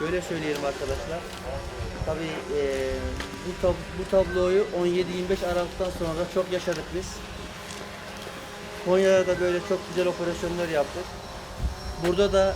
Şöyle söyleyelim arkadaşlar. Tabii eee, bu, tab- bu tabloyu 17-25 Aralık'tan sonra çok yaşadık biz. Konya'da da böyle çok güzel operasyonlar yaptık. Burada da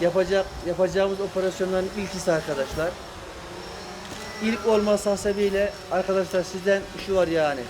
yapacak yapacağımız operasyonların ilkisi arkadaşlar. İlk olması hasebiyle arkadaşlar sizden şu var yani.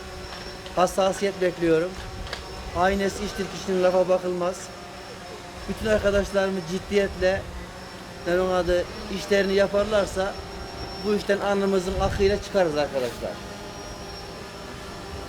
Hassasiyet bekliyorum. Aynesi iştir kişinin lafa bakılmaz. Bütün arkadaşlarımız ciddiyetle ne onun adı işlerini yaparlarsa bu işten alnımızın akıyla çıkarız arkadaşlar.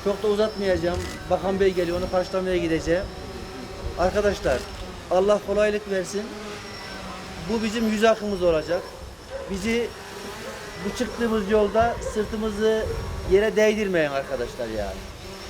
Çok da uzatmayacağım. Bakan Bey geliyor onu karşılamaya gideceğim. Arkadaşlar Allah kolaylık versin. Bu bizim yüz akımız olacak. Bizi bu çıktığımız yolda sırtımızı yere değdirmeyin arkadaşlar yani.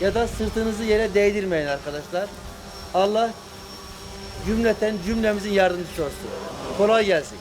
Ya da sırtınızı yere değdirmeyin arkadaşlar. Allah cümleten cümlemizin yardımcısı olsun. Kolay gelsin.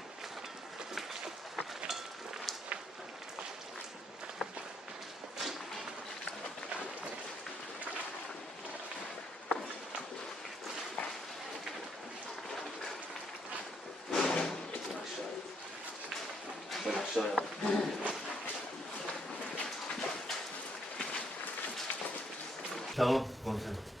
Tamam komiserim.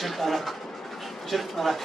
Çırt arak. Çırt arak.